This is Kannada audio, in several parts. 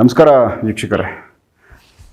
ನಮಸ್ಕಾರ ವೀಕ್ಷಕರೇ.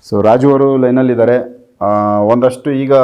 ಸೊ ರಾಜು ಅವರು ಲೈನಲ್ಲಿದ್ದಾರೆ ಒಂದಷ್ಟು ಈಗ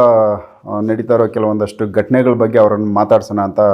ನಡೀತಾ ಇರೋ ಕೆಲವೊಂದಷ್ಟು ಘಟನೆಗಳ ಬಗ್ಗೆ ಅವರನ್ನು ಮಾತಾಡ್ಸೋಣ ಅಂತ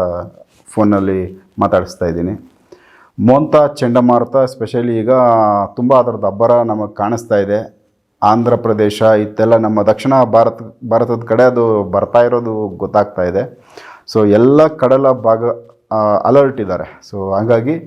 ಫೋನಲ್ಲಿ ಮಾತಾಡಿಸ್ತಾ ಇದ್ದೀನಿ. ಮೋಂತಾ ಚಂಡಮಾರುತ ಸ್ಪೆಷಲಿ ಈಗ ತುಂಬ ಅದರದ್ದು ಅಬ್ಬರ ನಮಗೆ ಕಾಣಿಸ್ತಾ ಇದೆ. ಆಂಧ್ರ ಪ್ರದೇಶ ಇತ್ತೆಲ್ಲ ನಮ್ಮ ದಕ್ಷಿಣ ಭಾರತ, ಭಾರತದ ಕಡೆ ಅದು ಬರ್ತಾ ಇರೋದು ಗೊತ್ತಾಗ್ತಾ ಇದೆ. ಸೊ ಎಲ್ಲ ಕಡಲ ಭಾಗ ಅಲರ್ಟ್ ಇದ್ದಾರೆ. ಸೊ ಹಾಗಾಗಿ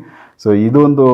ಸೊ ಇದೊಂದು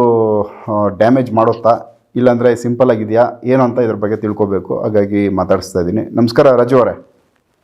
ಡ್ಯಾಮೇಜ್ ಮಾಡುತ್ತಾ ಇಲ್ಲಾಂದರೆ ಸಿಂಪಲ್ ಆಗಿದೆಯಾ? ಏನು ಅಂತ ಇದ್ರ ಬಗ್ಗೆ ತಿಳ್ಕೊಬೇಕು. ಹಾಗಾಗಿ ಮಾತಾಡಿಸ್ತಾ ಇದ್ದೀನಿ. ನಮಸ್ಕಾರ ರಾಜು ಅವರೇ.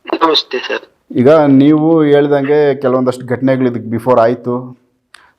ನಮಸ್ತೆ ಸರ್. ಈಗ ನೀವು ಹೇಳ್ದಂಗೆ ಕೆಲವೊಂದಷ್ಟು ಘಟನೆಗಳು ಇದಕ್ಕೆ ಬಿಫೋರ್ ಆಯಿತು.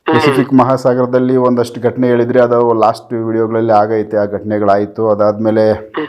ಪೆಸಿಫಿಕ್ ಮಹಾಸಾಗರದಲ್ಲಿ ಒಂದಷ್ಟು ಘಟನೆ ಹೇಳಿದ್ರೆ ಅದು ಲಾಸ್ಟ್ ವಿಡಿಯೋಗಳಲ್ಲಿ ಆಗೈತೆ ಆ ಘಟನೆಗಳಾಯಿತು. ಅದಾದಮೇಲೆ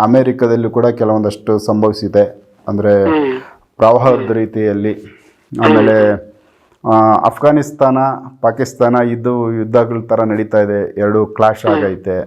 ಅಮೇರಿಕಾದಲ್ಲೂ ಕೂಡ ಕೆಲವೊಂದಷ್ಟು ಸಂಭವಿಸಿದೆ. ಅಂದರೆ ಪ್ರವಾಹದ ರೀತಿಯಲ್ಲಿ. ಆಮೇಲೆ ಅಫ್ಘಾನಿಸ್ತಾನ ಪಾಕಿಸ್ತಾನ ಇದು ಯುದ್ಧಗಳ ಥರ ನಡೀತಾ ಇದೆ. ಎರಡು ಕ್ಲಾಶ್ ಆಗೈತೆ.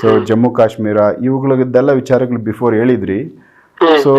ಸೊ ಜಮ್ಮು ಕಾಶ್ಮೀರ ಇವುಗಳಿದ್ದೆಲ್ಲ ವಿಚಾರಗಳು ಬಿಫೋರ್ ಹೇಳಿದ್ರಿ. ಸೊ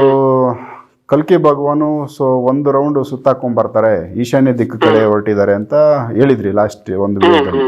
ಕಲ್ಕಿ ಭಗವಾನು ಸೊ ಒಂದು ರೌಂಡ್ ಸುತ್ತಾಕೊಂಡ್ ಬರ್ತಾರೆ ಈಶಾನ್ಯ ದಿಕ್ಕು ಕಡೆ ಹೊರಟಿದ್ದಾರೆ ಅಂತ ಹೇಳಿದ್ರಿ ಲಾಸ್ಟ್ ಒಂದು ವಿಡಿಯೋದಲ್ಲಿ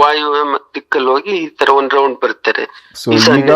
ವಾಯುವ್ಯ ದಿಕ್ಕಲ್ಲಿ ಹೋಗಿ ಈ ತರ ಒಂದ್ ರೌಂಡ್ ಬರ್ತಾರೆ. ಸೊ ಈಗ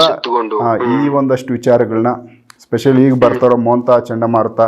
ಈ ಒಂದಷ್ಟು ವಿಚಾರಗಳನ್ನ ಸ್ಪೆಷಲಿ ಈಗ ಬರ್ತಾರೋ ಮೋಂತಾ ಚಂಡಮಾರುತ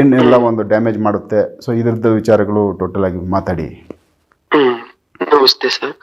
ಏನೆಲ್ಲ ಒಂದು ಡ್ಯಾಮೇಜ್ ಮಾಡುತ್ತೆ. ಸೊ ಇದ್ರದ್ದು ವಿಚಾರಗಳು ಟೋಟಲ್ ಆಗಿ ಮಾತಾಡಿ. ನಮಸ್ತೆ ಸರ್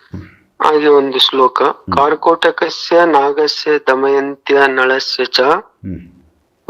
ಹಾಗೆ ಒಂದು ಶ್ಲೋಕ. ಕಾರ್ಕೋಟಕಸ್ಯ ನಾಗಸ್ಯ ದಮಯಂತ್ಯ ನಳಸ್ಯ ಚ.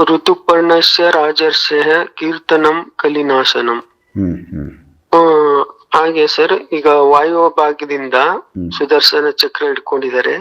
ಋತುಪರ್ಣಸ್ಯ ರಾಜರ್ಷಯ ಕೀರ್ತನಂ ಕಲಿನಾಶನಂ. ಹಾಗೆ ಸರ್ ಈಗ ವಾಯುವ ಭಾಗದಿಂದ ಸುದರ್ಶನ ಚಕ್ರ ಇಟ್ಕೊಂಡಿದ್ದಾರೆ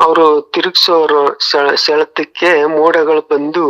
ಅವರು ತಿರುಗಿಸೋರು ಸೆಳ- ಸೆಳೆತಕ್ಕೆ ಮೋಡಗಳು ಬಂದು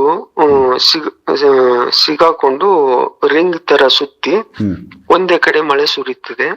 ಸಿಗಾಕೊಂಡು ರಿಂಗ್ ತರ ಸುತ್ತಿ ಒಂದೇ ಕಡೆ ಮಳೆ ಸುರಿಯುತ್ತದೆ.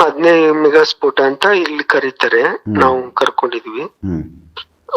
ಅದನ್ನೇ ಮೆಗಾ ಸ್ಫೋಟ ಅಂತ ಇಲ್ಲಿ ಕರೀತಾರೆ ನಾವು ಕರ್ಕೊಂಡಿದ್ವಿ.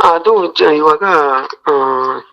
ಅದು ಜ- ಇವಾಗ ಆ,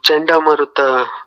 ಚಂಡಮಾರುತ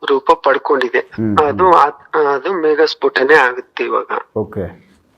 ರೂಪ ಪಡ್ಕೊಂಡಿದೆ. ಅದು ಆ- ಅದು ಮೇಘ ಸ್ಫೋಟನೆ ಆಗುತ್ತೆ ಇವಾಗ. ಓಕೆ.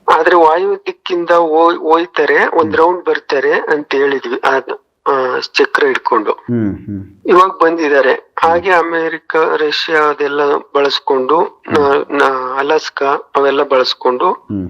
ಆದ್ರೆ ವಾಯು ದಿಕ್ಕಿಂದ ಹೋಯ್- ಹೋಯ್ತಾರೆ ಒಂದ್ ರೌಂಡ್ ಬರ್ತಾರೆ ಅಂತ ಹೇಳಿದ್ವಿ ಅದು ಆ, ಚಕ್ರ ಇಟ್ಕೊಂಡು ಹ್ಮ್ ಹ್ಮ್. ಇವಾಗ ಬಂದಿದ್ದಾರೆ. ಹಾಗೆ ಅಮೆರಿಕ ರಷ್ಯಾ ಅದೆಲ್ಲ ಬಳಸ್ಕೊಂಡು ನ- ನ- ಅಲಾಸ್ಕಾ ಅವೆಲ್ಲ ಬಳಸ್ಕೊಂಡು ಹ್ಮ್.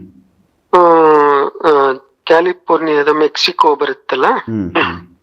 ಆ, ಕ್ಯಾಲಿಫೋರ್ನಿಯಾದ ಮೆಕ್ಸಿಕೋ ಬರುತ್ತಲ್ಲ?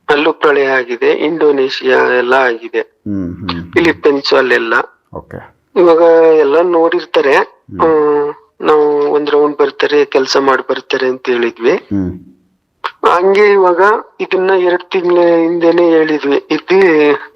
ಅಲ್ಲೂ ಪ್ರಳಯ ಆಗಿದೆ ಇಂಡೋನೇಷಿಯಾ ಎಲ್ಲ ಆಗಿದೆ. ಫಿಲಿಪೈನ್ಸ್ ಅಲ್ಲೆಲ್ಲ. ಇವಾಗ ಎಲ್ಲ ನೋಡಿರ್ತಾರೆ. ನಾವು ಒಂದ್ ರೌಂಡ್ ಬರ್ತಾರೆ ಕೆಲಸ ಮಾಡಿ ಬರ್ತಾರೆ ಅಂತ ಹೇಳಿದ್ವಿ. ಹಂಗೆ ಇವಾಗ ಇದನ್ನ ಎರಡ್ ತಿಂಗಳ ಹಿಂದೆನೆ ಹೇಳಿದ್ವಿ. ಇದು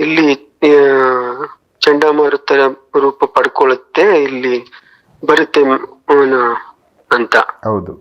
ಇಲ್ಲಿ ಚಂಡಮಾರುತ ರೂಪ ಪಡ್ಕೊಳ್ಳುತ್ತೆ ಇಲ್ಲಿ ಬರುತ್ತೆ ಅಂತ. ಹೌದು.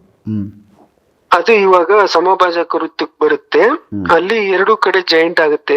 ಅದು ಇವಾಗ ಸಮಭಾಜಕ ವೃತ್ತಕ್ಕೆ ಬರುತ್ತೆ. ಅಲ್ಲಿ ಎರಡು ಕಡೆ ಜಾಯಿಂಟ್ ಆಗುತ್ತೆ.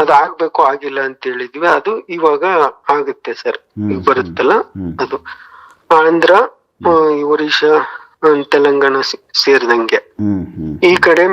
ಅದು ಆಗ್ಬೇಕು ಆಗಿಲ್ಲ ಅಂತ ಹೇಳಿದ್ವಿ. ಅದು ಇವಾಗ ಆಗುತ್ತೆ ಸರ್. ಈಗ ಬರುತ್ತಲ್ಲ. ಅದು. ಆಂಧ್ರ ಒರಿಶಾ ತೆಲಂಗಾಣ ಸೇರಿದಂಗೆ. ಈ ಕಡೆ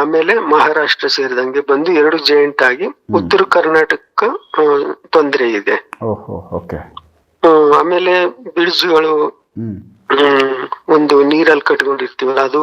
ಆಮೇಲೆ ಮಹಾರಾಷ್ಟ್ರ ಸೇರಿದಂಗೆ ಬಂದು ಎರಡು ಜಾಯಿಂಟ್ ಆಗಿ ಉತ್ತರ ಕರ್ನಾಟಕ ತೊಂದರೆ ಇದೆ. ಆಮೇಲೆ ಬ್ರಿಡ್ಜ್ಗಳು ಒಂದು ನೀರಲ್ಲಿ ಕಟ್ಕೊಂಡಿರ್ತೀವಲ್ಲ ಅದು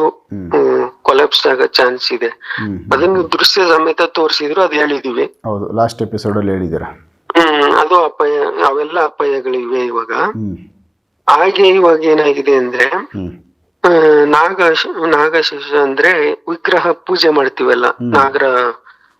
ಕೊಲಾಪ್ಸ್ ಆಗೋ ಚಾನ್ಸ್ ಇದೆ. ಅದನ್ನ ದೃಶ್ಯ ಸಮೇತ ತೋರಿಸಿದ್ರು ಅದು ಹೇಳಿದೀವಿ. ಹೌದು ಲಾಸ್ಟ್ ಎಪಿಸೋಡ್ ಅಲ್ಲಿ ಹ್ಮ್ ಅದು ಅಪಾಯ ಅವೆಲ್ಲ ಅಪಾಯಗಳಿವೆ ಇವಾಗ. ಹಾಗೆ ಇವಾಗ ಏನಾಗಿದೆ ಅಂದ್ರೆ ನಾಗ ನಾಗಶೇಷ ಅಂದ್ರೆ ವಿಗ್ರಹ ಪೂಜೆ ಮಾಡ್ತೀವಲ್ಲ ನಾಗರ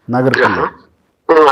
ನಾಗರ ವಿಗ್ರಹ.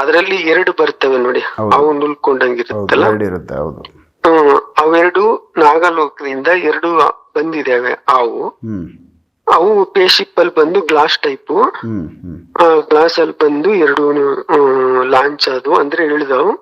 ಅದರಲ್ಲಿ ಎರಡು ಬರ್ತವೆ ನೋಡಿ. ಅವು ಹೌದು ನುಲ್ಕೊಂಡಂಗಿರುತ್ತಲ್ಲ ಅವೆರಡು ನಾಗಲೋಕದಿಂದ ಎರಡು ಬಂದಿದ್ದಾವೆ ಅವು ಅವು ಪೇಶಿಪ್ ಅಲ್ಲಿ ಬಂದು ಗ್ಲಾಸ್ ಟೈಪ್. ಗ್ಲಾಸ್ ಅಲ್ಲಿ ಬಂದು ಎರಡು ಲಾಂಚ್ ಅದು ಅಂದ್ರೆ ಇಳಿದವು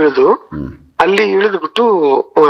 ಇಳಿದು. ಅಲ್ಲಿ ಇಳಿದ್ಬಿಟ್ಟು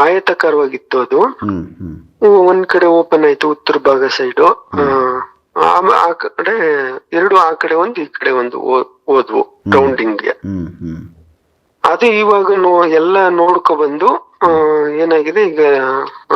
ಆಯತಕಾರವಾಗಿತ್ತು ಅದು. ಒಂದ್ ಕಡೆ ಓಪನ್ ಆಯ್ತು ಉತ್ತರ ಭಾಗ ಸೈಡು. ಆ ಕಡೆ ಎರಡು ಆ ಕಡೆ ಒಂದು ಈ ಕಡೆ ಒಂದು ಓದ್ವು ಹೋದ್ವು ರೌಂಡಿಂಗ್ಗೆ ಅದು ಇವಾಗ ನೋ ಎಲ್ಲ ನೋಡ್ಕೊ ಬಂದು ಏನಾಗಿದೆ ಈಗ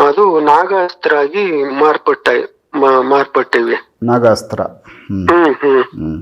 ಅದು ನಾಗಾಸ್ತ್ರ ಆಗಿ ಮಾರ್ಪಟ್ಟ ಮಾರ್ಪಟ್ಟಿವೆ. ನಾಗಾಸ್ತ್ರ. ಹ್ಮ್. ಹ್ಮ್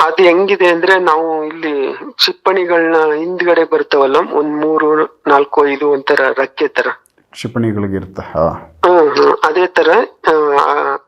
ಅದು ಹೆಂಗಿದೆ ಅಂದ್ರೆ ನಾವು ಇಲ್ಲಿ ಕ್ಷಿಪಣಿಗಳನ್ನ ಹಿಂದ್ಗಡೆ ಬರ್ತಾವಲ್ಲ ಒಂದ್ ಮೂರು ನಾಲ್ಕು ಐದು ಒಂಥರ ರಕ್ಕೆ ತರ. ಕ್ಷಿಪಣಿಗಳಿಗಿರ್ತ ಹಾ. ಹ್ಮ್ ಹ್ಮ್. ಅದೇ ತರ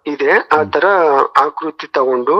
ಇದೆ. ಆ ತರ ಆಕೃತಿ ತಗೊಂಡು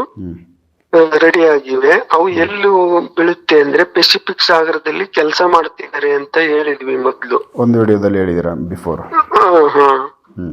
ರೆಡಿ ಆಗಿವೆ ಅವು ಎಲ್ಲೂ ಬೀಳುತ್ತೆ ಅಂದ್ರೆ ಪೆಸಿಫಿಕ್ ಸಾಗರದಲ್ಲಿ ಕೆಲಸ ಮಾಡ್ತಿದ್ದಾರೆ ಅಂತ ಹೇಳಿದ್ವಿ ಮೊದ್ಲು. ಒಂದು ವಿಡಿಯೋದಲ್ಲಿ ಹೇಳಿದಿರ ಬಿಫೋರ್?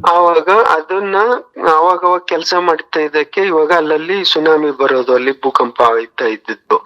ಆವಾಗ ಅದನ್ನ ಅವಾಗ ಅವಾಗ ಕೆಲಸ ಮಾಡ್ತಾ ಇದ್ದಕ್ಕೆ ಇವಾಗ ಅಲ್ಲಲ್ಲಿ ಸುನಾಮಿ ಬರೋದು ಅಲ್ಲಿ ಭೂಕಂಪ ಆಯ್ತಾ ಇದ್ದದ್ದು.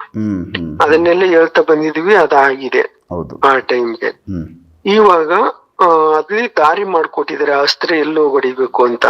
ಅದನ್ನೆಲ್ಲ ಹೇಳ್ತಾ ಬಂದಿದ್ವಿ ಅದಾಗಿದೆ ಆ ಟೈಮ್ಗೆ. ಇವಾಗ ಅಲ್ಲಿ ದಾರಿ ಮಾಡ್ಕೊಟ್ಟಿದ್ದಾರೆ ಅಸ್ತ್ರ ಎಲ್ಲೋ ಹೊಡಿಬೇಕು ಅಂತ.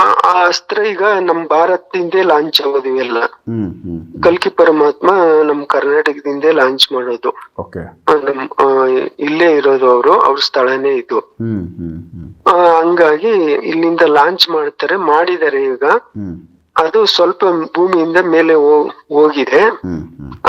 ಆ ಅಸ್ತ್ರ ಈಗ ನಮ್ ಭಾರತದಿಂದ ಲಾಂಚ್ ಆಗೋದು ಇವೆಲ್ಲ. ಕಲ್ಕಿ ಪರಮಾತ್ಮ ನಮ್ ಕರ್ನಾಟಕದಿಂದ ಲಾಂಚ್ ಮಾಡೋದು. ನಮ್ ಇಲ್ಲೇ ಇರೋದು ಅವರು ಅವ್ರ ಸ್ಥಳನೇ ಇದು. ಹಂಗಾಗಿ ಇಲ್ಲಿಂದ ಲಾಂಚ್ ಮಾಡ್ತಾರೆ ಮಾಡಿದ್ದಾರೆ ಈಗ. ಅದು ಸ್ವಲ್ಪ ಭೂಮಿಯಿಂದ ಮೇಲೆ ಹೋಗಿದೆ.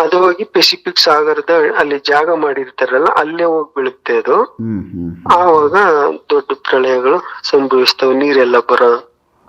ಅದು ಹೋಗಿ ಪೆಸಿಫಿಕ್ ಸಾಗರದ ಅಲ್ಲಿ ಜಾಗ ಮಾಡಿರ್ತಾರಲ್ಲ ಅಲ್ಲೇ ಹೋಗಿ ಬೀಳುತ್ತೆ ಅದು. ಆವಾಗ ದೊಡ್ಡ ಪ್ರಳಯಗಳು ಸಂಭವಿಸ್ತವೆ ನೀರೆಲ್ಲ ಬರೋ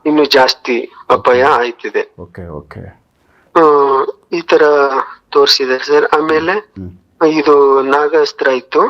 ಇನ್ನು ಜಾಸ್ತಿ ಅಪಾಯ ಆಯ್ತಿದೆ. ಈ ತರ ತೋರಿಸಿದೆ ಸರ್. ಆಮೇಲೆ ಇದು ನಾಗಾಸ್ತ್ರ ಇತ್ತು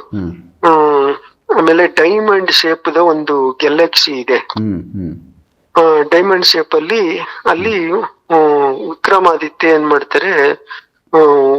ಆಮೇಲೆ ಡೈಮಂಡ್ ಶೇಪ್ ದ ಒಂದು ಗ್ಯಾಲಕ್ಸಿ ಇದೆ. ಡೈಮಂಡ್ ಶೇಪ್ ಅಲ್ಲಿ ಅಲ್ಲಿ ವಿಕ್ರಮಾದಿತ್ಯ ಏನ್ ಮಾಡ್ತಾರೆ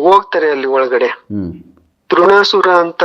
ಹೋಗ್ತಾರೆ ಅಲ್ಲಿ ಒಳಗಡೆ. ತೃಣಾಸುರ ಅಂತ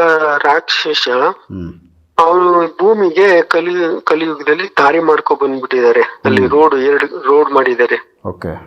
ರಾಕ್ಷಸ ಅವನು ಅವರು ಭೂಮಿಗೆ ಕಲಿ ಕಲಿಯುಗದಲ್ಲಿ ದಾರಿ ಮಾಡ್ಕೊ ಬಂದ್ಬಿಟ್ಟಿದ್ದಾರೆ. ಅಲ್ಲಿ ರೋಡ್ ಎರಡು ರೋಡ್ ಮಾಡಿದ್ದಾರೆ.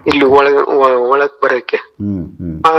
ಇಲ್ಲಿ ಒಳಗ ಒಳಗ್ ಬರಕ್ಕೆ. ಆ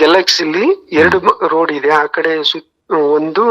ಗ್ಯಾಲಕ್ಸಿಲಿ ಎರಡು ರೋಡ್ ಇದೆ. ಆ ಕಡೆ ಒಂದು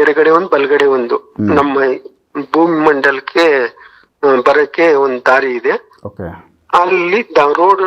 ಎಡಗಡೆ ಒಂದು ಬಲಗಡೆ ಒಂದು. ನಮ್ಮ ಭೂಮಿ ಮಂಡಲಕ್ಕೆ ಬರಕ್ಕೆ ಒಂದ್ ದಾರಿ ಇದೆ. ಅಲ್ಲಿ ರೋಡ್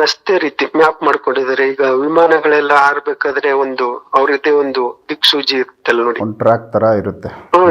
ರಸ್ತೆ ರೀತಿ ಮ್ಯಾಪ್ ಮಾಡ್ಕೊಂಡಿದ್ದಾರೆ. ಈಗ ವಿಮಾನಗಳೆಲ್ಲ ಆರ್ಬೇಕಾದ್ರೆ ಒಂದು ಅವ್ರದ್ದೇ ಒಂದು ದಿಕ್ಸೂಜಿ ಇರುತ್ತಲ್ಲ ನೋಡಿ. ಟ್ರ್ಯಾಕ್ ತರ ಇರುತ್ತೆ.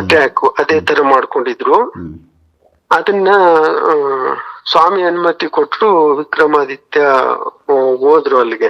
ಟ್ರ್ಯಾಕ್ ಅದೇ ತರ ಮಾಡ್ಕೊಂಡಿದ್ರು. ಅದನ್ನ ಸ್ವಾಮಿ ಅನುಮತಿ ಕೊಟ್ಟರು ವಿಕ್ರಮಾದಿತ್ಯ ಹೋದ್ರು ಅಲ್ಲಿಗೆ.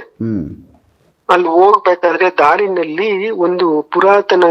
ಅಲ್ಲಿ ಹೋಗ್ಬೇಕಾದ್ರೆ ದಾರಿನಲ್ಲಿ ಒಂದು ಪುರಾತನ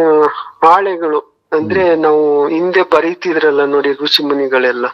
ಹಾಳೆಗಳು ಅಂದ್ರೆ ನಾವು ಹಿಂದೆ ಬರೀತಿದ್ರಲ್ಲ ನೋಡಿ ಋಷಿಮುನಿಗಳೆಲ್ಲ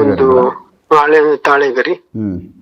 ಒಂದು ಆಳೆ ಹಾಳೆ ತಾಳೆಗರಿ.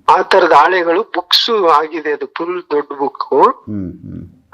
ಆ ತರದ ಆಳೆಗಳು ಬುಕ್ಸ್ ಆಗಿದೆ ಅದು ಫುಲ್ ದೊಡ್ಡ ಬುಕ್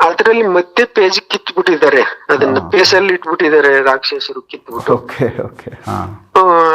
ಅದ್ರಲ್ಲಿ ಮತ್ತೆ ಪೇಜ್ ಬಿಟ್ಟಿದ್ದಾರೆ ಅದನ್ನ ಪೇಸ್ ಅಲ್ಲಿ ಇಟ್ಬಿಟ್ಟಿದ್ದಾರೆ ರಾಕ್ಷಸರು ಕಿತ್ಬಿಟ್ಟು.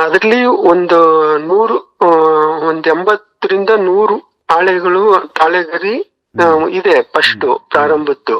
ಅದ್ರಲ್ಲಿ ಒಂದು ನೂರು ಒಂದ್ ಎಂಬತ್ತರಿಂದ ನೂರು ಹಾಳೆಗಳು ತಾಳೆಗರಿ ಇದೆ ಫಸ್ಟ್ ಪ್ರಾರಂಭದ್ದು.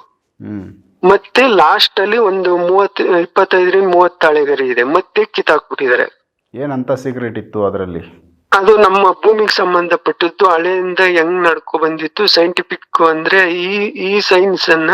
ಮತ್ತೆ ಲಾಸ್ಟ್ ಅಲ್ಲಿ ಒಂದು ಮೂವತ್ ಇಪ್ಪತ್ತೈದರಿಂದ ಮೂವತ್ ತಾಳೆಗರಿ ಇದೆ. ಮತ್ತೆ ಕಿತ್ತಾಕ್ಬಿಟ್ಟಿದ್ದಾರೆ. ಏನಂತ ಸೀಕ್ರೆಟ್ ಇತ್ತು ಅದರಲ್ಲಿ? ಅದು ನಮ್ಮ ಭೂಮಿಗೆ ಸಂಬಂಧಪಟ್ಟಿದ್ದು. ಹಳೆಯಿಂದ ಹೆಂಗ್ ನಡ್ಕೊ ಬಂದಿತ್ತು ಸೈಂಟಿಫಿಕ್ ಅಂದ್ರೆ ಈ ಈ ಸೈನ್ಸ್ ಅನ್ನ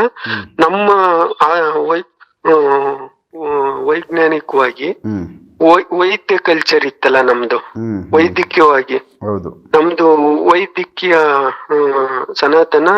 ನಮ್ಮ ಆ, ವೈ- ವೈಜ್ಞಾನಿಕವಾಗಿ ವೈದ್ಯ ಕಲ್ಚರ್ ಇತ್ತಲ್ಲ ನಮ್ದು. ಹ್ಮ್ ಹ್ಮ್. ವೈದ್ಯಕೀಯವಾಗಿ. ಹೌದು. ನಮ್ದು ವೈದ್ಯಕೀಯ ಆ, ಸನಾತನ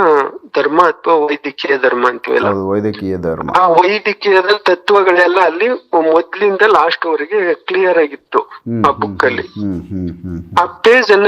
ಧರ್ಮ ಅಥವಾ ವೈದ್ಯಕೀಯ ಧರ್ಮ ಅಂತೀವಲ್ಲ. ಹೌದು ವೈದ್ಯಕೀಯ ಧರ್ಮ. ಆ ವೈದ್ಯಕೀಯದ ತತ್ವಗಳೆಲ್ಲ ಅಲ್ಲಿ ಮೊದ್ಲಿಂದ ಲಾಸ್ಟ್ ವರೆಗೆ ಕ್ಲಿಯರ್ ಆಗಿತ್ತು ಹ್ಮ್ ಆ ಬುಕ್ ಅಲ್ಲಿ. ಹ್ಮ್ ಹ್ಮ್ ಹ್ಮ್ ಆ ಪೇಜ್ ಅನ್ನ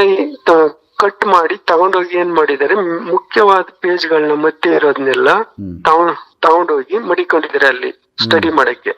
ಕಟ್ ಮಾಡಿ ತಗೊಂಡೋಗಿ ಏನ್ ಮಾಡಿದ್ದಾರೆ? ಮುಖ್ಯವಾದ ಪೇಜ್ ಗಳನ್ನ ಮಧ್ಯೆ ಇರೋದನ್ನೆಲ್ಲ ಹ್ಮ್. ತಗೊಂಡ್ ತಗೊಂಡೋಗಿ ಮಡಿಕೊಂಡಿದ್ದಾರೆ ಅಲ್ಲಿ ಸ್ಟಡಿ ಮಾಡಕ್ಕೆ.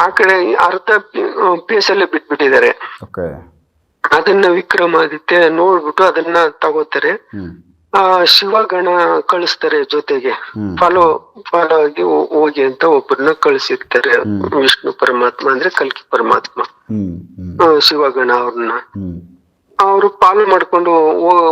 ಆ ಕಡೆ ಅರ್ಧ ಪೇಜ್ ಅಲ್ಲೇ ಬಿಟ್ಬಿಟ್ಟಿದ್ದಾರೆ. ಅದನ್ನ ವಿಕ್ರಮಾದಿತ್ಯ ನೋಡ್ಬಿಟ್ಟು ಅದನ್ನ ತಗೋತಾರೆ. ಆ ಶಿವಗಣ ಕಳಿಸ್ತಾರೆ ಜೊತೆಗೆ. ಫಾಲೋ ಫಾಲೋ ಆಗಿ ಹೋಗಿ ಅಂತ ಒಬ್ಬರನ್ನ ಕಳಿಸಿರ್ತಾರೆ ವಿಷ್ಣು ಪರಮಾತ್ಮ ಅಂದ್ರೆ ಕಲ್ಕಿ ಪರಮಾತ್ಮ. ಶಿವಗಣ ಅವ್ರನ್ನ. ಅವರು ಪಾಲು ಮಾಡ್ಕೊಂಡು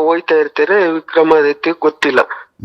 ಹೋಯ್ತಾ ಇರ್ತಾರೆ. ವಿಕ್ರಮಾದಿತ್ಯ ಗೊತ್ತಿಲ್ಲ.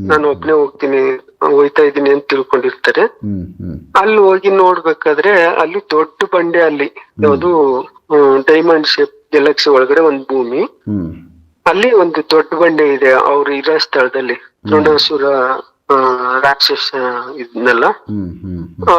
ನಾನು ಒಬ್ನೇ ಹೋಗ್ತೀನಿ ಹೋಯ್ತಾ ಇದ್ದೀನಿ ಅಂತ ತಿಳ್ಕೊಂಡಿರ್ತಾರೆ. ಅಲ್ಲಿ ಹೋಗಿ ನೋಡ್ಬೇಕಾದ್ರೆ ಅಲ್ಲಿ ದೊಡ್ಡ ಬಂಡೆ ಅಲ್ಲಿ ಯಾವುದು ಡೈಮಂಡ್ ಶೇಪ್ ಗೆಲಕ್ಸಿ ಒಳಗಡೆ ಒಂದ್ ಭೂಮಿ. ಅಲ್ಲಿ ಒಂದು ದೊಡ್ಡ ಬಂಡೆ ಇದೆ ಅವ್ರು ಇರೋ ಸ್ಥಳದಲ್ಲಿ. ತೃಣಾಸುರ ರಾಕ್ಷಸ ಆ,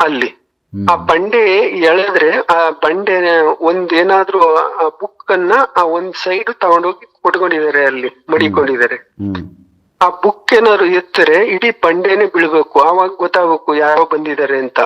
ಅಲ್ಲಿ. ಆ ಬಂಡೆ ಎಳೆದ್ರೆ ಆ ಬಂಡೆ ಒಂದ್ ಏನಾದ್ರೂ ಆ ಬುಕ್ ಅನ್ನ ಆ ಒಂದ್ ಸೈಡ್ ತಗೊಂಡೋಗಿ ಕೊಟ್ಕೊಂಡಿದ್ದಾರೆ ಅಲ್ಲಿ ಮಡಿಕೊಂಡಿದ್ದಾರೆ. ಆ ಬುಕ್ ಏನಾದ್ರು ಎತ್ತರೆ ಇಡೀ ಬಂಡೆನೆ ಬೀಳ್ಬೇಕು ಆವಾಗ ಗೊತ್ತಾಗಬೇಕು ಯಾರೋ ಬಂದಿದ್ದಾರೆ ಅಂತ.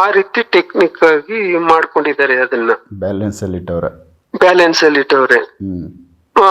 ಆ ರೀತಿ ಟೆಕ್ನಿಕ್ ಆಗಿ ಮಾಡ್ಕೊಂಡಿದ್ದಾರೆ ಅದನ್ನ. ಬ್ಯಾಲೆನ್ಸ್ ಅಲ್ಲಿ ಇಟ್ಟವ್ರೆ. ಬ್ಯಾಲೆನ್ಸ್ ಅಲ್ಲಿ ಇಟ್ಟವ್ರೆ.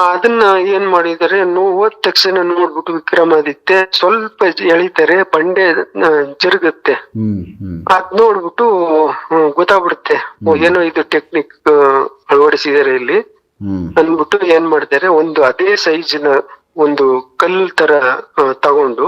ಅದನ್ನ ಏನ್ ಮಾಡಿದ್ದಾರೆ ನೋ- ತಕ್ಷಣ ನೋಡ್ಬಿಟ್ಟು ವಿಕ್ರಮಾದಿತ್ಯ ಸ್ವಲ್ಪ ಎಳಿತಾರೆ ಬಂಡೆ ಜರುಗುತ್ತೆ. ಅದ್ ನೋಡ್ಬಿಟ್ಟು ಗೊತ್ತಾಗ್ಬಿಡುತ್ತೆ. ಏನೋ ಇದು ಟೆಕ್ನಿಕ್ ಅಳವಡಿಸಿದಾರೆ ಇಲ್ಲಿ. ಅಂದ್ಬಿಟ್ಟು ಏನ್ ಮಾಡ್ತಾರೆ ಒಂದು ಅದೇ ಸೈಜಿನ ಒಂದು ಕಲ್ಲು ತರ ತಗೊಂಡು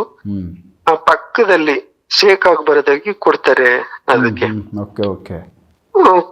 ಆ ಪಕ್ಕದಲ್ಲಿ ಶೇಕ್ ಆಗಿ ಬರೋದಾಗಿ ಕೊಡ್ತಾರೆ ಅದಕ್ಕೆ.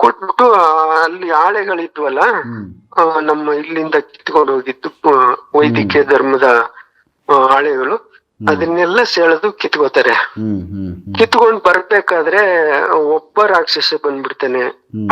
ಕೊಟ್ಬಿಟ್ಟು ಅಲ್ಲಿ ಆಳೆಗಳಿದ್ವಲ್ಲ ನಮ್ಮ ಇಲ್ಲಿಂದ ಕಿತ್ಕೊಂಡು ಹೋಗಿದ್ದು ವೈದ್ಯಕೀಯ ವೈದಿಕ ಧರ್ಮದ ಆಳೆಗಳು. ಅದನ್ನೆಲ್ಲ ಸೆಳೆದು ಕಿತ್ಕೋತಾರೆ. ಕಿತ್ಕೊಂಡ್ ಬರ್ಬೇಕಾದ್ರೆ ಒಬ್ಬ ರಾಕ್ಷಸ ಬಂದ್ಬಿಡ್ತಾನೆ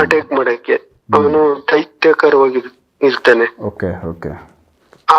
ಅಟ್ಯಾಕ್ ಮಾಡಕ್ಕೆ. ಅವನು ದೈತ್ಯಕರವಾಗಿ ಇರ್ತಾನೆ.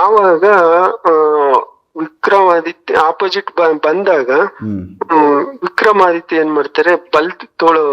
ಆವಾಗ ವಿಕ್ರಮಾದಿತ್ಯ ಆಪೋಸಿಟ್ ಬಂದಾಗ ವಿಕ್ರಮಾದಿತ್ಯ ಏನ್ ಮಾಡ್ತಾರೆ ಬಲ್ ತೋಳು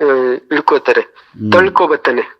ಆ, ಹಿಡ್ಕೋತಾರೆ ತಳ್ಕೊ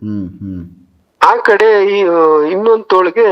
ಹ್ಮ್ ಆ ಕಡೆ ಈ ಇನ್ನೊಂದ್ ತೋಳ್ಗೆ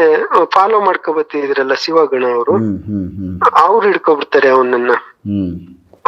ಫಾಲೋ ಮಾಡ್ಕೋ ಬತ್ತಿದ್ರಲ್ಲ ಶಿವಗಣ ಅವರು. ಅವ್ರು ಹಿಡ್ಕೊ ಬಿಡ್ತಾರೆ ಅವನನ್ನ.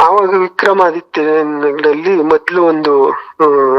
ಅವಾಗ ಆವಾಗ ವಿಕ್ರಮಾದಿತ್ಯನಲ್ಲಿ ಮೊದ್ಲು ಒಂದು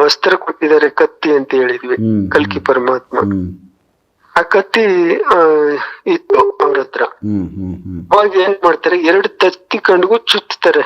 ಅಸ್ತ್ರ ಕೊಟ್ಟಿದ್ದಾರೆ ಕತ್ತಿ ಅಂತ ಹೇಳಿದ್ವಿ ಕಲ್ಕಿ ಪರಮಾತ್ಮ. ಆ ಕತ್ತಿ ಆ, ಇತ್ತು ಅವ್ರ ಹತ್ರ. ಅವಾಗ ಏನ್ ಮಾಡ್ತಾರೆ ಎರಡು ತತ್ತಿ ಕಂಡ್ಗೂ ಚುತ್ತಾರೆ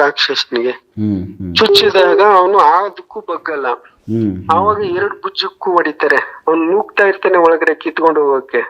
ರಾಕ್ಷಸನಿಗೆ. ಚುಚ್ಚಿದಾಗ ಅವನು ಅದಕ್ಕೂ ಬಗ್ಗಲ್ಲ. ಅವಾಗ ಆವಾಗ ಎರಡು ಭುಜಕ್ಕೂ ಹೊಡಿತಾರೆ. ಅವ್ನು ನೂಗ್ತಾ ಇರ್ತಾನೆ ಒಳಗಡೆ ಕಿತ್ಕೊಂಡು ಹೋಗಕ್ಕೆ.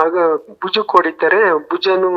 ಆಗ ಭುಜಕ್ಕೆ ಹೊಡಿತಾರೆ. ಭುಜನು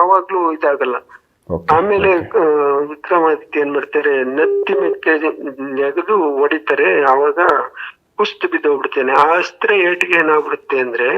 ಆವಾಗ್ಲೂ ಇದಾಗಲ್ಲ. ಆಮೇಲೆ ವಿಕ್ರಮಾದಿತ್ಯ ಏನ್ ಮಾಡ್ತಾರೆ ನತ್ತಿ ಮೆಕ್ಕೆ ನೆಗೆದು ಹೊಡಿತಾರೆ. ಆವಾಗ ಕುಸ್ತು ಬಿದ್ದೋಗ್ಬಿಡ್ತೇನೆ. ಆ ಅಸ್ತ್ರ ಏಟಿಗೆ ಏನಾಗ್ಬಿಡುತ್ತೆ ಅಂದ್ರೆ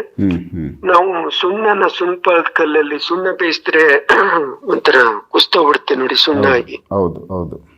ನಾವು ಸುಣ್ಣನ ಸುಣ್ಣಪಾಲದ ಕಲ್ಲಲ್ಲಿ ಸುಣ್ಣ ಬೇಯಿಸಿದ್ರೆ ಒಂಥರ ಕುಸ್ತೋಗ್ಬಿಡುತ್ತೆ ನೋಡಿ ಸುಣ್ಣ ಆಗಿ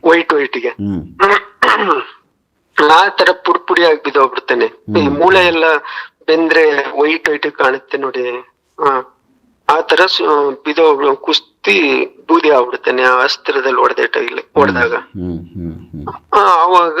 ವೈಟ್ ವೈಟ್ಗೆ. ಆ ತರ ಪುಡಿ ಪುಡಿಯಾಗಿ ಬಿದ್ದೋಗ್ಬಿಡ್ತಾನೆ. ಈ ಮೂಳೆ ಎಲ್ಲ ಬೆಂದ್ರೆ ವೈಟ್ ವೈಟ್ ಕಾಣುತ್ತೆ ನೋಡಿ. ಆ, ಆ ತರ ಬಿದೋ ಕುಸ್ತಿ ಬೂದಿ ಆಗ್ಬಿಡ್ತಾನೆ ಆ ಅಸ್ತ್ರದಲ್ಲಿ ಹೊಡೆದಿಟ್ಟ ಇಲ್ಲಿ ಹೊಡೆದಾಗ. ಅವಾಗ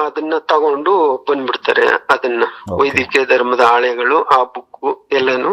ಅದನ್ನ ತಗೊಂಡು ಬಂದ್ಬಿಡ್ತಾರೆ ಅದನ್ನ. ವೈದ್ಯಕೀಯ ಧರ್ಮದ ಆಳೆಗಳು ಆ ಬುಕ್ಕು ಎಲ್ಲಾನು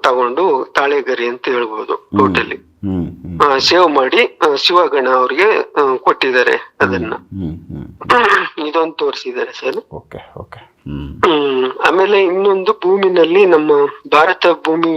ತಗೊಂಡು ತಾಳೆಗರಿ ಅಂತ ಹೇಳ್ಬೋದು ಟೋಟಲಿ ಸೇವ್ ಮಾಡಿ ಶಿವಗಣ ಅವ್ರಿಗೆ ಕೊಟ್ಟಿದ್ದಾರೆ ಅದನ್ನ. ಇದೊಂದು ತೋರಿಸಿದ್ದಾರೆ ಸರ್. ಆಮೇಲೆ ಇನ್ನೊಂದು ಭೂಮಿನಲ್ಲಿ ನಮ್ಮ ಭಾರತ ಭೂಮಿ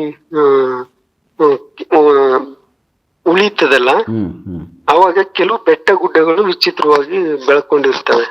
ಉಳಿತದಲ್ಲ? ಅವಾಗ ಕೆಲವು ಬೆಟ್ಟ ಗುಡ್ಡಗಳು ವಿಚಿತ್ರವಾಗಿ ಬೆಳ್ಕೊಂಡಿರ್ತವೆ.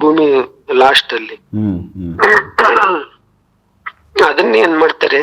ಭೂಮಿ ಲಾಸ್ಟ್ ಅಲ್ಲಿ. ಅದನ್ನ ಏನ್ ಮಾಡ್ತಾರೆ?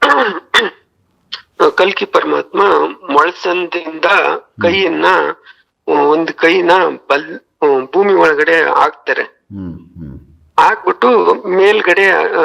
ಕಲ್ಕಿ ಪರಮಾತ್ಮ ಮೊಳಸಂದಿಂದ ಕೈಯನ್ನ ಒಂದು ಕೈನ ಬಲ್ ಭೂಮಿ ಒಳಗಡೆ ಹಾಕ್ತಾರೆ. ಹಾಕ್ಬಿಟ್ಟು ಮೇಲ್ಗಡೆ ಆ,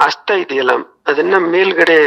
ಹಸ್ತ ಇದೆಯಲ್ಲ ಅದನ್ನ ಮೇಲ್ಗಡೆ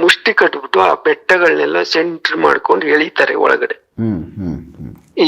ಮುಷ್ಟಿ ಕಟ್ಬಿಟ್ಟು ಆ ಬೆಟ್ಟಗಳನ್ನೆಲ್ಲ ಸೆಂಟ್ರ್ ಮಾಡ್ಕೊಂಡು ಎಳಿತಾರೆ ಒಳಗಡೆ.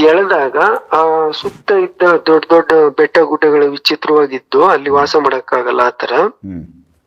ಎಳೆದಾಗ ಆ ಸುತ್ತ ಇದ್ದ ದೊಡ್ಡ ದೊಡ್ಡ ಬೆಟ್ಟ ಗುಡ್ಡಗಳು ವಿಚಿತ್ರವಾಗಿದ್ದು ಅಲ್ಲಿ ವಾಸ ಮಾಡಕ್ಕಾಗಲ್ಲ ಆ ತರ ಹ್ಮ್.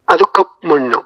ಅದು ಕಪ್ಪು ಮಣ್ಣು.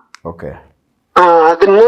ಅದನ್ನ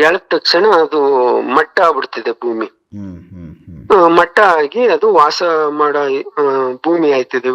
ಎಳೆದ ತಕ್ಷಣ ಅದು ಮಟ್ಟ ಆಗ್ಬಿಡ್ತಿದೆ ಭೂಮಿ. ಮಟ್ಟ ಆಗಿ ಅದು ವಾಸ ಮಾಡೋ ಭೂಮಿ ಆಯ್ತಿದೆ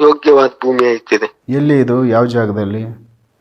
ಯೋಗ್ಯವಾದ ಭೂಮಿ ಆಯ್ತಿದೆ. ಎಲ್ಲಿ ಇದು? ಯಾವ ಜಾಗದಲ್ಲಿ?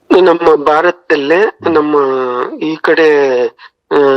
ನಮ್ಮ ಭಾರತದಲ್ಲೇ ನಮ್ಮ ಈ ಕಡೆ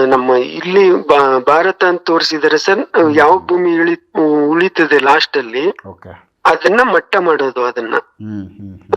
ನಮ್ಮ ಇಲ್ಲಿ ಭಾರತ ಅಂತ ತೋರಿಸಿದ್ರೆ ಸರ್ ಯಾವ ಭೂಮಿ ಇಳಿ ಉಳಿತದೆ ಲಾಸ್ಟ್ ಅಲ್ಲಿ ಅದನ್ನ ಮಟ್ಟ ಮಾಡೋದು ಅದನ್ನ.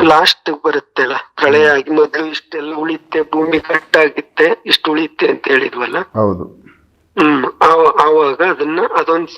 ಲಾಸ್ಟ್ ಬರುತ್ತೆ ಬರುತ್ತಲ್ಲ ಪ್ರಳಯ ಆಗಿ ಮೊದಲು ಇಷ್ಟೆಲ್ಲ ಉಳಿತೆ ಭೂಮಿ ಕಟ್ಟಾಗಿತ್ತೆ ಇಷ್ಟು ಉಳಿತೆ ಅಂತ ಹೇಳಿದ್ವಲ್ಲ? ಹೌದು. ಹ್ಮ್. ಆವ- ಆವಾಗ ಅದನ್ನ ಅದೊಂದ್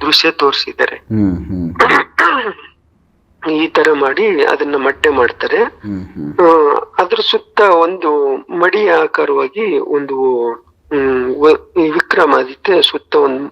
ದೃಶ್ಯ ತೋರಿಸಿದ್ದಾರೆ. ಈ ತರ ಮಾಡಿ ಅದನ್ನ ಮಟ್ಟೆ ಮಾಡ್ತಾರೆ. ಅದ್ರ ಸುತ್ತ ಒಂದು ಮಡಿ ಆಕಾರವಾಗಿ ಒಂದು ವಿಕ್ರಮಾದಿತ್ಯ ಸುತ್ತ ಒಂದು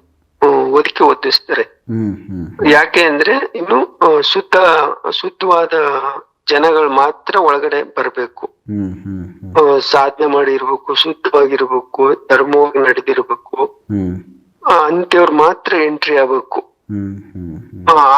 ಒದಕೆ ಒತ್ತಿಸ್ತಾರೆ ಹ್ಮ್ ಯಾಕೆ ಅಂದ್ರೆ ಇನ್ನು ಸುತ್ತ ಶುದ್ಧವಾದ ಜನಗಳು ಮಾತ್ರ ಒಳಗಡೆ ಬರ್ಬೇಕು. ಸಾಧನೆ ಮಾಡಿರ್ಬೇಕು ಶುದ್ಧವಾಗಿರ್ಬೇಕು ಧರ್ಮವಾಗಿ ನಡೆದಿರ್ಬೇಕು. ಅಂತವ್ರು ಮಾತ್ರ ಎಂಟ್ರಿ ಆಗ್ಬೇಕು.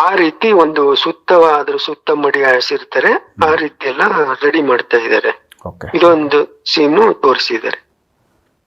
ಆ ರೀತಿ ಒಂದು ಸುತ್ತವಾದ್ರ ಸುತ್ತ ಮಡಿ ಆಸಿರ್ತಾರೆ ಆ ರೀತಿ ಎಲ್ಲ ರೆಡಿ ಮಾಡ್ತಾ ಇದ್ದಾರೆ. ಇದೊಂದು ಸೀನ್ ತೋರಿಸಿದ್ದಾರೆ.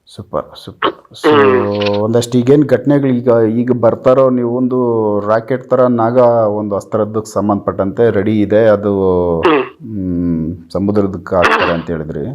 ಸೂಪರ್ ಸೂಪರ್ ಸೊ ಒಂದಷ್ಟು ಈಗೇನು ಘಟನೆಗಳು ಈಗ ಈಗ ಬರ್ತಾರೋ ನೀವು ಒಂದು ರಾಕೆಟ್ ತರ ನಾಗ ಒಂದು ಅಸ್ತ್ರದಕ್ಕೆ ಸಂಬಂಧಪಟ್ಟಂತೆ ರೆಡಿ ಇದೆ ಅದು ಸಮುದ್ರದ ಸಮುದ್ರದಕ್ಕೆ ಅಂತ ಹೇಳಿದ್ರಿ.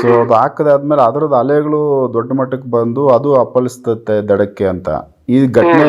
ಸೊ ಅದು ಹಾಕದಾದ್ಮೇಲೆ ಅದರದ್ದು ಅಲೆಗಳು ದೊಡ್ಡ ಮಟ್ಟಕ್ಕೆ ಬಂದು ಅದು ಅಪ್ಪಳಿಸ್ತತೆ ದಡಕ್ಕೆ ಅಂತ. ಈ ಘಟನೆ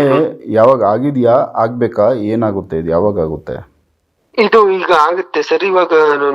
ಯಾವಾಗ ಆಗಿದ್ಯಾ ಆಗ್ಬೇಕಾ ಏನಾಗುತ್ತೆ ಇದು ಯಾವಾಗ ಆಗುತ್ತೆ? ಇದು ಈಗ ಆಗುತ್ತೆ ಸರ್. ಇವಾಗ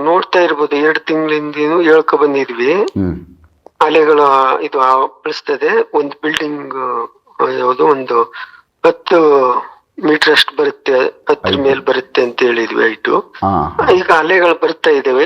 ನೋಡ್ತಾ ಇರ್ಬೋದು ಎರಡು ತಿಂಗಳಿಂದ ಹೇಳ್ಕೊ ಬಂದಿದ್ವಿ. ಅಲೆಗಳು ಇದು ಅಪ್ಪಳಿಸ್ತದೆ. ಒಂದು ಬಿಲ್ಡಿಂಗ್ ಯಾವುದು ಒಂದು ಹತ್ತು ಮೀಟರ್ ಅಷ್ಟು ಬರುತ್ತೆ ಹತ್ತರ ಮೇಲೆ ಬರುತ್ತೆ ಅಂತ ಹೇಳಿದ್ವಿ ಹಾ. ಈಗ ಅಲೆಗಳು ಬರ್ತಾ ಇದಾವೆ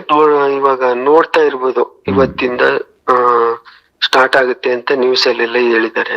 ಇವಾಗ ನೋಡ್ತಾ ಇರ್ಬೋದು. ಇವತ್ತಿಂದ ಸ್ಟಾರ್ಟ್ ಆಗುತ್ತೆ ಅಂತ ನ್ಯೂಸ್ ಅಲ್ಲೆಲ್ಲ ಹೇಳಿದ್ದಾರೆ.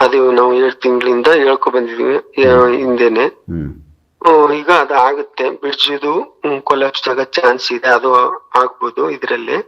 ಅದು ನಾವು ಏಳು ತಿಂಗಳಿಂದ ಹೇಳ್ಕೊ ಬಂದಿದೀವಿ ಹಿಂದೆನೆ. ಈಗ ಅದು ಆಗುತ್ತೆ. ಬ್ರಿಡ್ಜ್ದು ಕೊಲಾಪ್ಸ್ ಆಗೋ ಚಾನ್ಸ್ ಇದೆ ಅದು ಆಗ್ಬೋದು ಇದ್ರಲ್ಲಿ.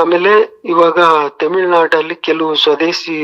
ಆಮೇಲೆ ಇವಾಗ ತಮಿಳ್ನಾಡಲ್ಲಿ ಕೆಲವು ಸ್ವದೇಶಿ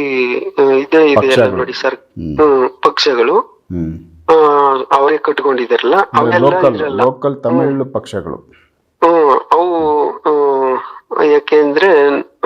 ಇದೇ ಇದೆ ಅಲ್ಲ ನೋಡಿ ಸರ್ ಪಕ್ಷಗಳು. ಅವರೇ ಕಟ್ಕೊಂಡಿದಾರಲ್ಲ ಅವೆಲ್ಲ ಲೋಕಲ್ ತಮಿಳು ಪಕ್ಷಗಳು. ಅವು ಯಾಕೆಂದ್ರೆ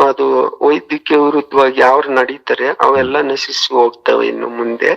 ಅದು ವೈದ್ಯಕೀಯ ವಿರುದ್ಧವಾಗಿ ಅವ್ರು ನಡೀತಾರೆ ಅವೆಲ್ಲ ನಶಿಸಿ ಹೋಗ್ತವೆ ಇನ್ನು ಮುಂದೆ.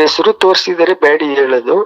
ಹೆಸರು ತೋರಿಸಿದರೆ ಬ್ಯಾಡಿ ಹೇಳೋದು.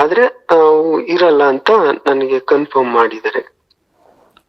ಆದ್ರೆ ಅವು ಇರಲ್ಲ ಅಂತ ನನಗೆ ಕನ್ಫರ್ಮ್ ಮಾಡಿದ್ದಾರೆ.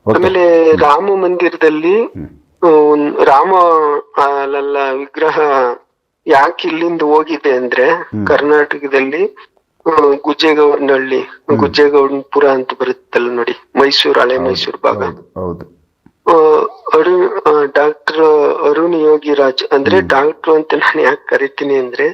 ಆಮೇಲೆ ರಾಮ ಮಂದಿರದಲ್ಲಿ ರಾಮ ಅಲ್ಲ ವಿಗ್ರಹ ಯಾಕೆ ಇಲ್ಲಿಂದ ಹೋಗಿದೆ ಅಂದ್ರೆ ಕರ್ನಾಟಕದಲ್ಲಿ ಗುಜ್ಜೇಗೌಡನಹಳ್ಳಿ ಗುಜ್ಜೇಗೌಡನಪುರ ಅಂತ ಬರುತ್ತಲ್ಲ ನೋಡಿ ಮೈಸೂರು ಹಳೆ ಮೈಸೂರು ಭಾಗ. ಅರುಣ್ ಡಾಕ್ಟರ್ ಅರುಣ್ ಯೋಗಿರಾಜ್ ಅಂದ್ರೆ ಡಾಕ್ಟರ್ ಅಂತ ನಾನು ಯಾಕೆ ಕರಿತೀನಿ ಅಂದ್ರೆ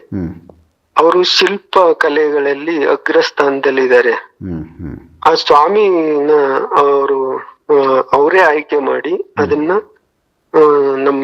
ಅವರು ಶಿಲ್ಪ ಕಲೆಗಳಲ್ಲಿ ಅಗ್ರಸ್ಥಾನದಲ್ಲಿದ್ದಾರೆ. ಆ ಸ್ವಾಮಿನ ಅವರು ಅವರೇ ಆಯ್ಕೆ ಮಾಡಿ ಅದನ್ನ ನಮ್ಮ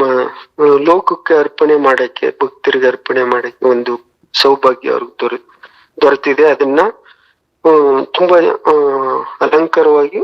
ಲೋಕಕ್ಕೆ ಅರ್ಪಣೆ ಮಾಡಕ್ಕೆ ಭಕ್ತರಿಗೆ ಅರ್ಪಣೆ ಮಾಡಕ್ಕೆ ಒಂದು ಸೌಭಾಗ್ಯ ಅವ್ರಿಗೆ ದೊರೆ ದೊರೆತಿದೆ. ಅದನ್ನ ತುಂಬಾ ಅಲಂಕಾರವಾಗಿ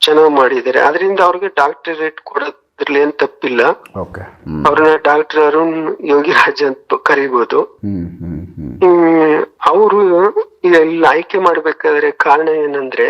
ಚೆನ್ನಾಗಿ ಮಾಡಿದ್ದಾರೆ. ಅದರಿಂದ ಅವ್ರಿಗೆ ಡಾಕ್ಟರೇಟ್ ಕೊಡೋದ್ರಲ್ಲಿ ಏನ್ ತಪ್ಪಿಲ್ಲ. ಅವ್ರನ್ನ ಡಾಕ್ಟರ್ ಅರುಣ್ ಯೋಗಿರಾಜ್ ಅಂತ ಹ್ಮ್. ಅವರು ಇಲ್ಲಿ ಆಯ್ಕೆ ಮಾಡ್ಬೇಕಾದ್ರೆ ಕಾರಣ ಏನಂದ್ರೆ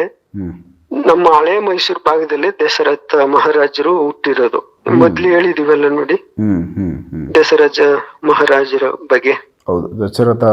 ನಮ್ಮ ಹಳೆ ಮೈಸೂರು ಭಾಗದಲ್ಲಿ ದಶರಥ ಮಹಾರಾಜರು ಹುಟ್ಟಿರೋದು. ಮೊದ್ಲು ಹೇಳಿದಿವಲ್ಲ ನೋಡಿ. ದಶರಥ ಮಹಾರಾಜರ ಬಗ್ಗೆ. ಹೌದು ದಶರಥ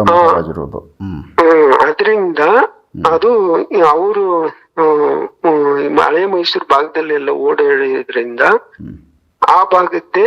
ಅದರಿಂದ ಅದು ಅವರು ಹಳೆ ಮೈಸೂರು ಭಾಗದಲ್ಲಿ ಎಲ್ಲ ಓಡಾಡಿದ್ರಿಂದ ಆ ಭಾಗದ್ದೇ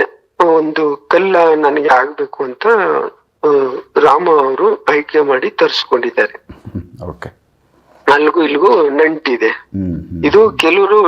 ಒಂದು ಕಲ್ಲ ನನಗೆ ಆಗ್ಬೇಕು ಅಂತ ರಾಮ ಅವರು ಆಯ್ಕೆ ಮಾಡಿ ತರಿಸ್ಕೊಂಡಿದ್ದಾರೆ. ಅಲ್ಗೂ ಇಲ್ಗೂ ನಂಟಿದೆ. ಇದು ಕೆಲವರು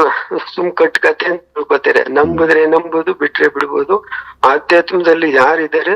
ಸುಮ್ ಕಟ್ ಕತೆ ಅಂತ ತಿಳ್ಕೊತಾರೆ. ನಂಬಿದ್ರೆ ನಂಬುದು ಬಿಟ್ರೆ ಬಿಡ್ಬೋದು. ಆಧ್ಯಾತ್ಮದಲ್ಲಿ ಯಾರಿದ್ದಾರೆ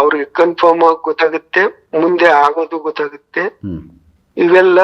ಅವ್ರಿಗೆ ಕನ್ಫರ್ಮ್ ಆಗಿ ಗೊತ್ತಾಗುತ್ತೆ ಮುಂದೆ ಆಗೋದು ಗೊತ್ತಾಗುತ್ತೆ. ಇವೆಲ್ಲ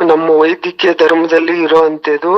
ನಮ್ಮ ವೈದ್ಯಕೀಯ ಧರ್ಮದಲ್ಲಿ ಇರುವಂತದ್ದು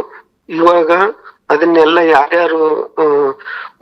ಇವಾಗ ಅದನ್ನೆಲ್ಲ ಯಾರ್ಯಾರು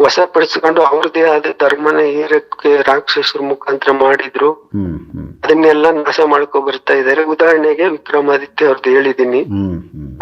ವಶ ವಶಪಡಿಸ್ಕೊಂಡು ಅವ್ರದೇ ಆದ ಧರ್ಮನ ಏರಕ್ಕೆ ರಾಕ್ಷಸರ ಮುಖಾಂತರ ಮಾಡಿದ್ರು. ಅದನ್ನೆಲ್ಲ ನಾಶ ಮಾಡ್ಕೊ ಬರ್ತಾ ಇದಾರೆ ಉದಾಹರಣೆಗೆ ವಿಕ್ರಮಾದಿತ್ಯ ಅವ್ರದ್ದು ಹೇಳಿದೀನಿ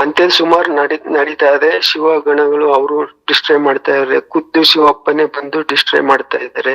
ಅಂತೆ ಸುಮಾರು ನಡಿ ನಡೀತಾ ಇದೆ. ಶಿವ ಗಣಗಳು ಅವರು ಡಿಸ್ಟ್ರೈ ಮಾಡ್ತಾ ಇದಾರೆ. ಖುದ್ದು ಶಿವಪ್ಪನೇ ಬಂದು ಡಿಸ್ಟ್ರೈ ಮಾಡ್ತಾ ಇದಾರೆ.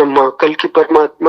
ನಮ್ಮ ಕಲ್ಕಿ ಪರಮಾತ್ಮ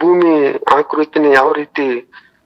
ಭೂಮಿ ಆಕೃತಿನ ಯಾವ ರೀತಿ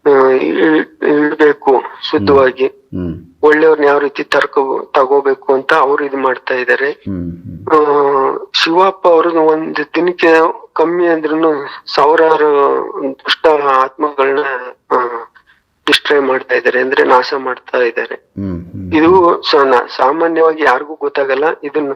ಇಡ್ಬೇಕು ಶುದ್ಧವಾಗಿ. ಒಳ್ಳೆಯವ್ರನ್ನ ಯಾವ ರೀತಿ ತರ್ಕ ತಗೋಬೇಕು ಅಂತ ಅವ್ರು ಇದು ಮಾಡ್ತಾ ಇದಾರೆ. ಶಿವಪ್ಪ ಅವರು ಒಂದು ದಿನಕ್ಕೆ ಕಮ್ಮಿ ಅಂದ್ರೂ ಸಾವಿರಾರು ದುಷ್ಟ ಆತ್ಮಗಳನ್ನ ಡಿಸ್ಟ್ರೈ ಮಾಡ್ತಾ ಇದ್ದಾರೆ ಅಂದ್ರೆ ನಾಶ ಮಾಡ್ತಾ ಹ್ಞೂ ಇದು ಸಾಮಾನ್ಯವಾಗಿ ಯಾರಿಗೂ ಗೊತ್ತಾಗಲ್ಲ. ಇದನ್ನ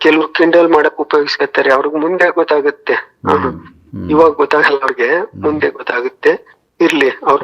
ಕೆಲವ್ರು ಕಿಂಡಲ್ ಮಾಡಕ್ ಉಪಯೋಗಿಸ್ಕೊತಾರೆ. ಅವ್ರಿಗೆ ಮುಂದೆ ಗೊತ್ತಾಗುತ್ತೆ. ಇವಾಗ ಗೊತ್ತಾಗಲ್ಲ ಅವ್ರಿಗೆ ಮುಂದೆ ಗೊತ್ತಾಗುತ್ತೆ. ಇರ್ಲಿ ಅವ್ರ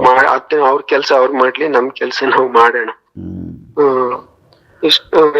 ಅವ್ರ ಕೆಲ್ಸ ಅವ್ರ ಮಾಡ್ಲಿ ನಮ್ ಕೆಲ್ಸ ನಾವು ಮಾಡೋಣ. ಹ್ಮ್.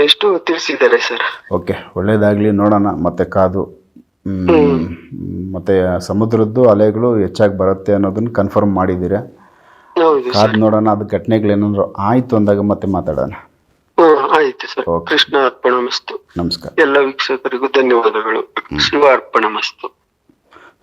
ಎಷ್ಟು ತಿಳಿಸಿದ್ದಾರೆ ಸರ್. ಓಕೆ ಒಳ್ಳೇದಾಗ್ಲಿ ನೋಡೋಣ ಮತ್ತೆ ಕಾದು. ಮತ್ತೆ ಸಮುದ್ರದ್ದು ಅಲೆಗಳು ಹೆಚ್ಚಾಗಿ ಬರುತ್ತೆ ಅನ್ನೋದನ್ನ ಕನ್ಫರ್ಮ್ ಮಾಡಿದ್ದೀರಾ? ಕಾದ್ ನೋಡೋಣ ಅದು ಘಟನೆಗಳೇನಾದ್ರು ಆಯ್ತು ಅಂದಾಗ ಮತ್ತೆ ಮಾತಾಡೋಣ. ಹ್ಮ್ ಆಯ್ತು ಸರ್. ಕೃಷ್ಣ ಅರ್ಪಣ ಮಸ್ತು. ನಮಸ್ಕಾರ. ಎಲ್ಲ ವೀಕ್ಷಕರಿಗೂ ಧನ್ಯವಾದಗಳು. ಶಿವ ಅರ್ಪಣ ಮಸ್ತು.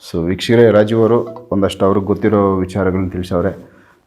ಸೊ ವೀಕ್ಷಕರೇ ರಾಜು ಅವರು ಒಂದಷ್ಟು ಅವ್ರಿಗೆ ಗೊತ್ತಿರೋ ವಿಚಾರಗಳನ್ನ ತಿಳಿಸವ್ರೆ.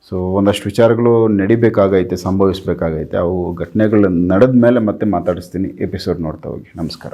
ಸೊ ಒಂದಷ್ಟು ವಿಚಾರಗಳು ನಡಿಬೇಕಾಗೈತೆ, ಸಂಭವಿಸಬೇಕಾಗೈತೆ. ಅವು ಘಟನೆಗಳು ನಡೆದ ಮೇಲೆ ಮತ್ತೆ ಮಾತಾಡಿಸ್ತೀನಿ. ಎಪಿಸೋಡ್ ನೋಡ್ತಾ ಹೋಗಿ. ನಮಸ್ಕಾರ.